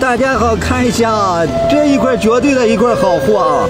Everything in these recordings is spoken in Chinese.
大家好看一下啊，这一块绝对的一块好货啊！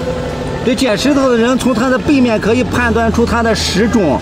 这捡石头的人从它的背面可以判断出它的石种，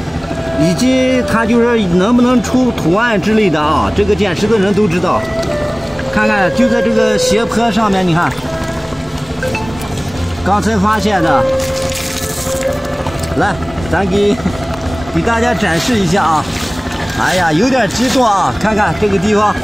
以及它就是能不能出图案之类的啊。这个捡石的人都知道。看看，就在这个斜坡上面，你看，刚才发现的。来，咱给给大家展示一下啊！哎呀，有点激动啊！看看这个地方。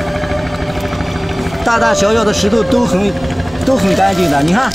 大大小小的石头都很都很干净的，你看，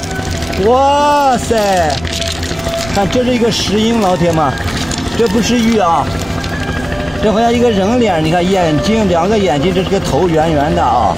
哇塞，看这是一个石英，老铁们，这不是玉啊，这好像一个人脸，你看眼睛两个眼睛，这是个头圆圆的啊，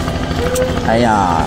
哎呀，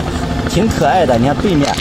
挺可爱的，你看背面，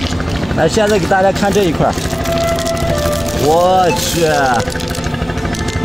来现在给大家看这一块，我去，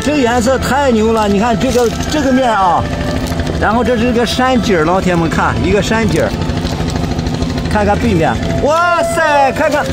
这颜色太牛了，你看这个这个面啊，然后这是一个山脊老铁们看一个山脊看看背面，哇塞，看看，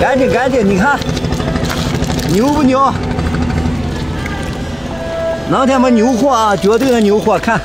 赶紧赶紧，你看，牛不牛？老铁们，牛货啊，绝对的牛货，看，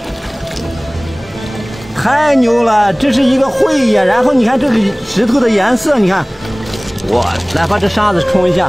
太牛了，这是一个慧眼。然后你看这个石头的颜色，你看，哇，来把这沙子冲一下，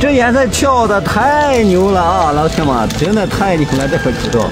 这颜色跳的太牛了啊，老铁们，真的太牛了，这块石头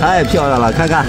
太漂亮了，看看。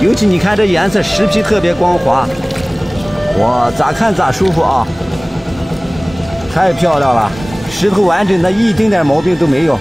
尤其你看这颜色，石皮特别光滑，哇，咋看咋舒服啊！太漂亮了，石头完整的，一丁点毛病都没有。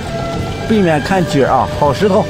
背面看底儿啊，好石头。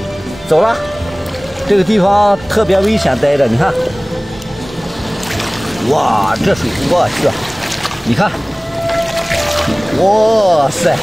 走了，这个地方特别危险，待着。你看，哇，这水，我去，你看，哇塞，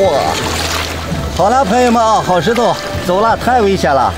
哇，好了，朋友们啊，好石头，走了，太危险了。